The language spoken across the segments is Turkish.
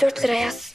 44 lira yaz.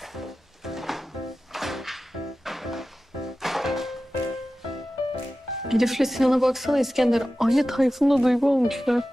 Elif'le Sinan'a baksana İskender. Aynı Tayfun'la Duygu olmuşlar.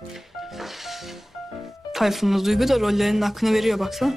Tayfun'la Duygu da rollerinin hakkını veriyor baksana.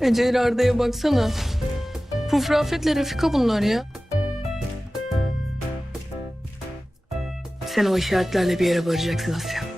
Ece ile Arda'ya baksana. Puf Rafet'le Refika bunlar ya. Sen o işaretlerle bir yere varacaksın Asya.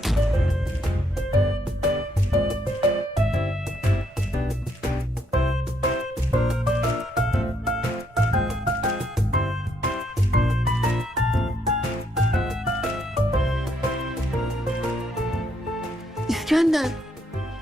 İskender.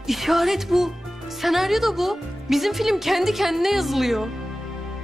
işaret bu. Senaryo da bu. Bizim film kendi kendine yazılıyor.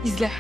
İzle.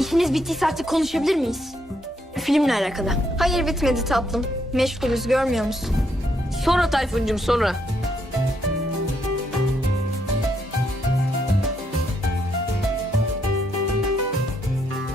İşiniz bittiyse artık konuşabilir miyiz? Filmle alakalı. Hayır bitmedi tatlım. Meşgulüz görmüyor musun? Sonra Tayfun'cum sonra.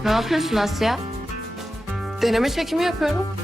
Ne yapıyorsun Asya? Deneme çekimi yapıyorum.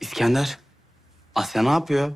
İskender, Asya ne yapıyor?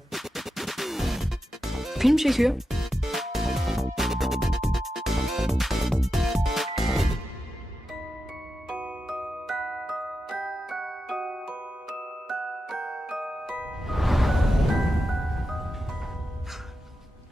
Film çekiyor.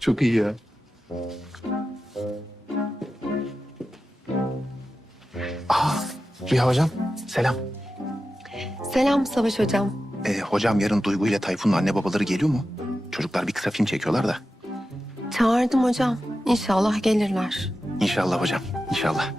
Çok iyi ya. Aa, Rüya hocam, selam. Selam Savaş Hocam. Ee, hocam yarın Duygu ile Tayfun'un anne babaları geliyor mu? Çocuklar bir kısa film çekiyorlar da. Çağırdım hocam. İnşallah gelirler. İnşallah hocam, inşallah.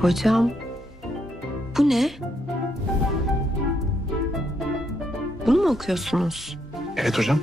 Hocam, bu ne? Bunu mu okuyorsunuz? Evet hocam.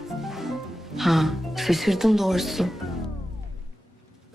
Ha, şaşırdım doğrusu.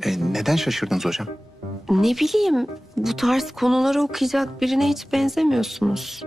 Ee, neden şaşırdınız hocam? Ne bileyim, bu tarz konuları okuyacak birine hiç benzemiyorsunuz.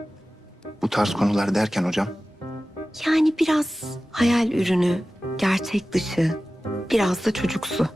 Bu tarz konular derken hocam. Yani biraz hayal ürünü, gerçek dışı, biraz da çocuksu.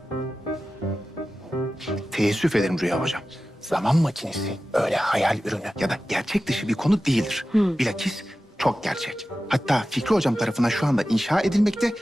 Teessüf ederim Rüya hocam. Zaman makinesi öyle hayal ürünü ya da gerçek dışı bir konu değildir. Bilakis çok gerçek. Hatta Fikri hocam tarafından şu anda inşa edilmekte.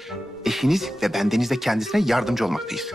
Eşiniz ve bendeniz de kendisine yardımcı olmaktayız.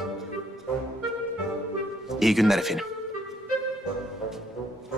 İyi günler efendim.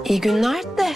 İyi günler de